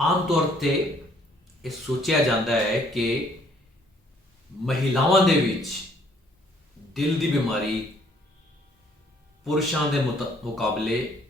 ਆਮ ਤੌਰ ਤੇ ਇਹ ਸੋਚਿਆ ਜਾਂਦਾ ਹੈ ਕਿ ਮਹਿਲਾਵਾਂ ਦੇ ਵਿੱਚ ਦਿਲ ਦੀ ਬਿਮਾਰੀ ਪੁਰਸ਼ਾਂ ਦੇ ਮੁਤਾ- ਮੁਕਾਬਲੇ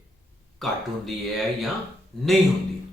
ਘੱਟ ਹੁੰਦੀ ਹੈ ਜਾਂ ਨਹੀਂ ਹੁੰਦੀ।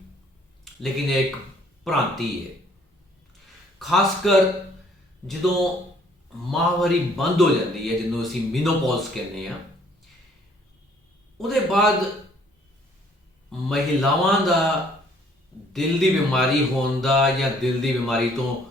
ਲੇਕਿਨ ਇਹ ਇੱਕ ਭ੍ਰਾਂਤੀ ਹੈ। ਖਾਸ ਕਰ ਜਦੋਂ ਮਾਹਵਾਰੀ ਬੰਦ ਹੋ ਜਾਂਦੀ ਹੈ, ਜਿਹਨੂੰ ਅਸੀਂ ਮਿਨੋਪੌਜ਼ ਕਹਿੰਦੇ ਆ ਉਹਦੇ ਬਾਅਦ ਮਹਿਲਾਵਾਂ ਦਾ ਦਿਲ ਦੀ ਬਿਮਾਰੀ ਹੋਣ ਦਾ ਜਾਂ ਦਿਲ ਦੀ ਬਿਮਾਰੀ ਤੋਂ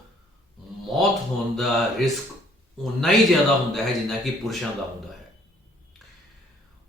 ਮੌਤ ਹੋਣ ਦਾ ਰਿਸਕ ਉਨਾ ਹੀ ਜ਼ਿਆਦਾ ਹੁੰਦਾ ਹੈ ਜਿੰਨਾ ਕਿ ਪੁਰਸ਼ਾਂ ਦਾ ਹੁੰਦਾ ਹੈ।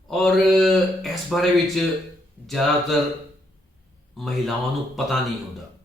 ਔਰ ਇਸ ਬਾਰੇ ਵਿੱਚ ਜ਼ਿਆਦਾਤਰ ਮਹਿਲਾਵਾਂ ਨੂੰ ਪਤਾ ਨਹੀਂ ਹੁੰਦਾ।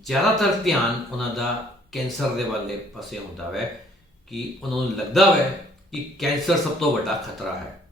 ਜ਼ਿਆਦਾਤਰ ਧਿਆਨ ਉਹਨਾਂ ਦਾ ਕੈਂਸਰ ਦੇ ਵਾਲੇ ਪਾਸੇ ਹੁੰਦਾ ਹੈ ਕਿ ਉਹਨਾਂ ਨੂੰ ਲੱਗਦਾ ਹੈ ਕਿ ਕੈਂਸਰ ਸਭ ਤੋਂ ਵੱਡਾ ਖਤਰਾ ਹੈ।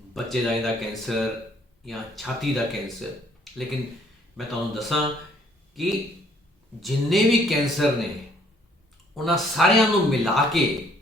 ਬੱਚੇ ਦਾ ਇਹਦਾ ਕੈਂਸਰ ਜਾਂ ਛਾਤੀ ਦਾ ਕੈਂਸਰ। ਲੇਕਿਨ ਮੈਂ ਤੁਹਾਨੂੰ ਦੱਸਾਂ ਕਿ ਜਿੰਨੇ ਵੀ ਕੈਂਸਰ ਨੇ, ਉਹਨਾਂ ਸਾਰਿਆਂ ਨੂੰ ਮਿਲਾ ਕੇ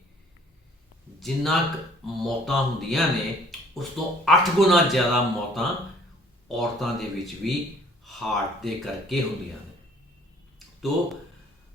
ਜਿੰਨਾ ਕੁ ਮੌਤਾਂ ਹੁੰਦੀਆਂ ਨੇ, ਉਸ ਤੋਂ 8 ਗੁਣਾ ਜ਼ਿਆਦਾ ਮੌਤਾਂ ਔਰਤਾਂ ਦੇ ਵਿੱਚ ਵੀ ਹਾਰਟ ਦੇ ਕਰਕੇ ਹੁੰਦੀਆਂ ਨੇ। ਤੋ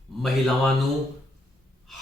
ਮਹਿਲਾਵਾਂ ਨੂੰ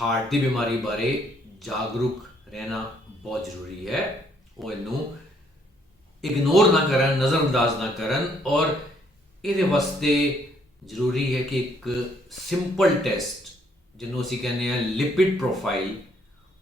ਹਾਰਟ ਦੀ ਬਿਮਾਰੀ ਬਾਰੇ ਜਾਗਰੂਕ ਰਹਿਣਾ ਬਹੁਤ ਜ਼ਰੂਰੀ ਹੈ। ਉਹ ਇਹਨੂੰ ਇਗਨੋਰ ਨਾ ਕਰਨ, ਨਜ਼ਰਅੰਦਾਜ਼ ਨਾ ਕਰਨ ਔਰ ਇਹਦੇ ਵਾਸਤੇ ਜ਼ਰੂਰੀ ਹੈ ਕਿ ਇੱਕ ਸਿੰਪਲ ਟੈਸਟ ਜਿਹਨੂੰ ਅਸੀਂ ਕਹਿੰਦੇ ਆ ਲਿਪਿਡ ਪ੍ਰੋਫਾਈਲ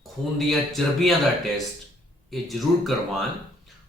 ਖੂਨ ਦੀਆਂ ਚਰਬੀਆਂ ਦਾ ਟੈਸਟ ਇਹ ਜ਼ਰੂਰ ਕਰਵਾਉਣ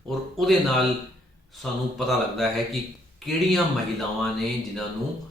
ਔਰ ਉਹਦੇ ਨਾਲ ਸਾਨੂੰ ਪਤਾ ਲੱਗਦਾ ਹੈ ਕਿ ਕਿਹੜੀਆਂ ਮਹਿਲਾਵਾਂ ਨੇ ਜਿਨ੍ਹਾਂ ਨੂੰ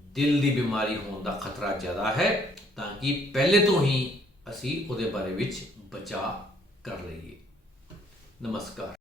ਦਿਲ ਦੀ ਬਿਮਾਰੀ ਹੋਣ ਦਾ ਖਤਰਾ ਜ਼ਿਆਦਾ ਹੈ, ਤਾਂ ਕਿ ਪਹਿਲੇ ਤੋਂ ਹੀ ਅਸੀਂ ਉਹਦੇ ਬਾਰੇ ਵਿੱਚ ਬਚਾਅ ਕਰ ਲਈਏ। ਨਮਸਕਾਰ।